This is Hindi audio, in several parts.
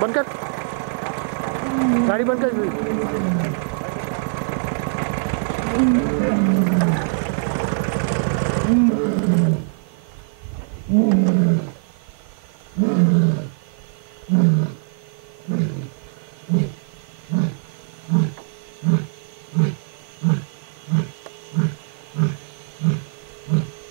बंद कर गाड़ी बंद कर जो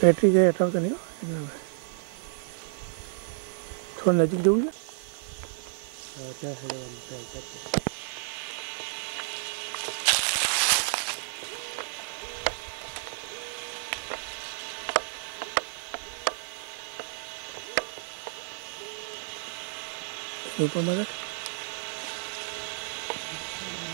बैटरी के हटाओ तो नहीं हो इतना में। थोड़ा नज़दीक जाऊँगा क्या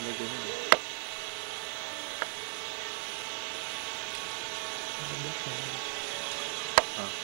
है। ऊपर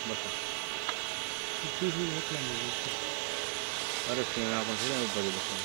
मदद अरे सीमा पण सुद्धा उभं बसून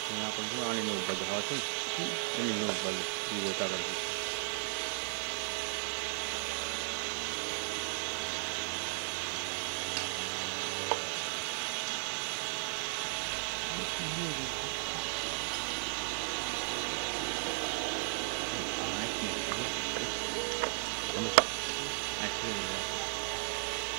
सीमा पण सुद्धा आणि नऊ बजे हवातून आणि नऊ बजे ती होता करते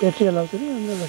Gerçi yalan söylüyor, ne bakıyor.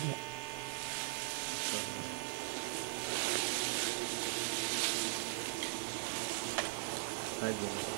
Hadi.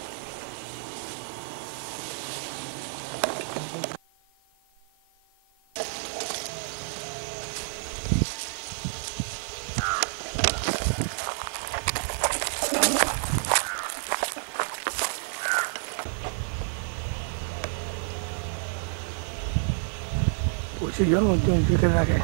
yo no entiendo un chicken racket.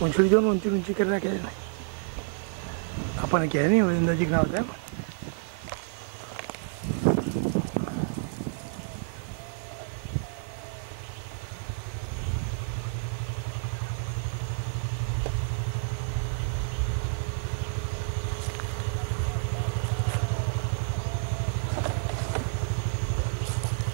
Un chicken yo no entiendo un chicken racket. Apa ah, pues, no quiere ni un chicken racket.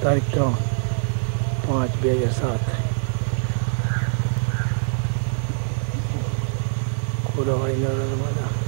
તારીખ ત્રણ પાંચ બે હજાર સાત ખોડાવાળી નર્મદા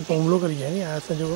पोमलो करी जाने ऐसे जो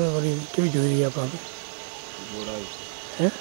बड़ी क्यों जुड़ी है पापी हैं।